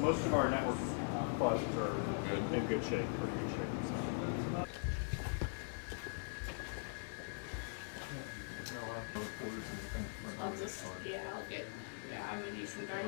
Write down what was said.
Most of our network clusters are good. in good shape, pretty good shape. So. I'll just, yeah, I'll get, yeah, I'm gonna a some guy.